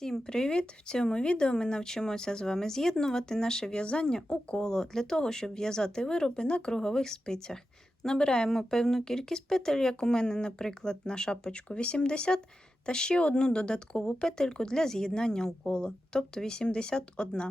Всім привіт! В цьому відео ми навчимося з вами з'єднувати наше в'язання у коло для того, щоб в'язати вироби на кругових спицях. Набираємо певну кількість петель, як у мене, наприклад, на шапочку 80, та ще одну додаткову петельку для з'єднання у коло, тобто 81.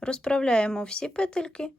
Розправляємо всі петельки,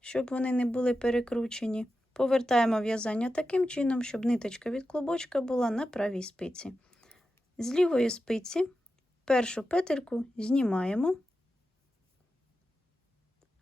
щоб вони не були перекручені. Повертаємо в'язання таким чином, щоб ниточка від клубочка була на правій спиці. З лівої спиці першу петельку знімаємо,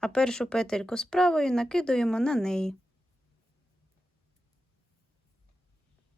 а першу петельку з правої накидуємо на неї.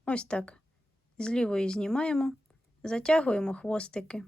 Ось так. З лівої знімаємо, затягуємо хвостики.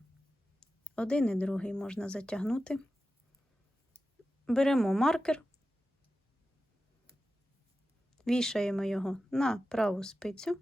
Один і другий можна затягнути. Беремо маркер, вішаємо його на праву спицю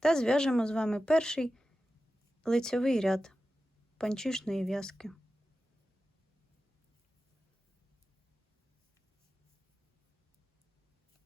та зв'яжемо з вами перший лицьовий ряд панчішної в'язки.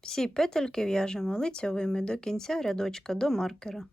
Всі петельки в'яжемо лицьовими до кінця рядочка до маркера.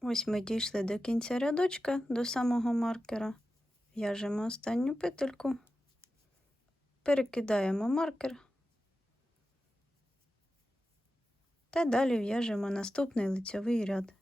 Ось ми дійшли до кінця рядочка, до самого маркера. В'яжемо останню петельку, перекидаємо маркер та далі в'яжемо наступний лицьовий ряд.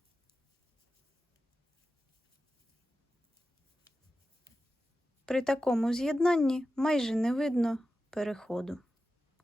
При такому з'єднанні майже не видно переходу.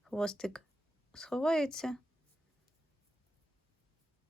Хвостик сховається.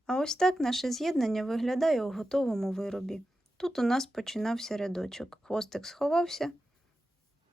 А ось так наше з'єднання виглядає у готовому виробі. Тут у нас починався рядочок. Хвостик сховався,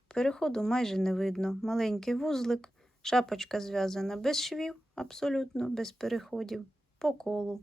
переходу майже не видно. Маленький вузлик, шапочка зв'язана без швів, абсолютно без переходів, по колу.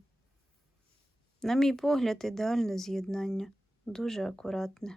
На мій погляд, ідеальне з'єднання, дуже акуратне.